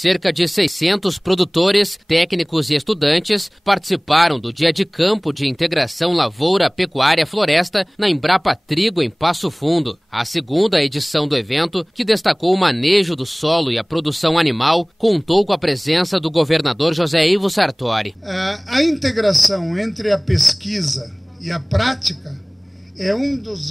Cerca de 600 produtores, técnicos e estudantes participaram do Dia de Campo de Integração Lavoura, Pecuária Floresta na Embrapa Trigo, em Passo Fundo. A segunda edição do evento, que destacou o manejo do solo e a produção animal, contou com a presença do governador José Ivo Sartori. A, a integração entre a pesquisa e a prática é um dos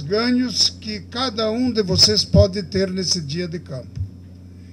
ganhos que cada um de vocês pode ter nesse dia de campo.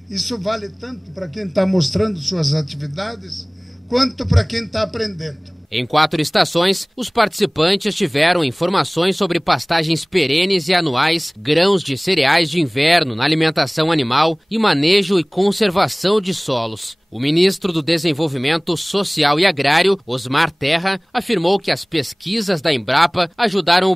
Isso vale tanto para quem está mostrando suas atividades, quanto para quem está aprendendo. Em quatro estações, os participantes tiveram informações sobre pastagens perenes e anuais, grãos de cereais de inverno na alimentação animal e manejo e conservação de solos. O ministro do Desenvolvimento Social e Agrário, Osmar Terra, afirmou que as pesquisas da Embrapa ajudaram o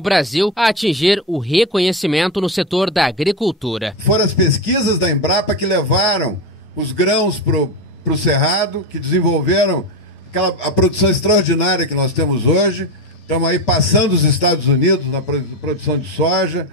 Brasil a atingir o reconhecimento no setor da agricultura. Foram as pesquisas da Embrapa que levaram os grãos para o Cerrado, que desenvolveram aquela, a produção extraordinária que nós temos hoje. Estamos aí passando os Estados Unidos na produção de soja,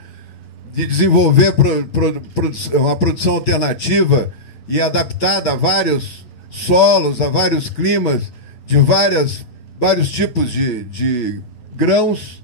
de desenvolver pro, pro, uma produção alternativa e adaptada a vários solos, a vários climas, de várias, vários tipos de, de grãos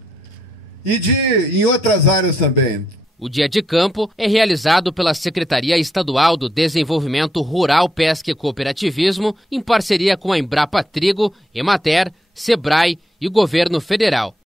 e de em outras áreas também. O Dia de Campo é realizado pela Secretaria Estadual do Desenvolvimento Rural, Pesca e Cooperativismo, em parceria com a Embrapa Trigo, Emater, Sebrae e Governo Federal.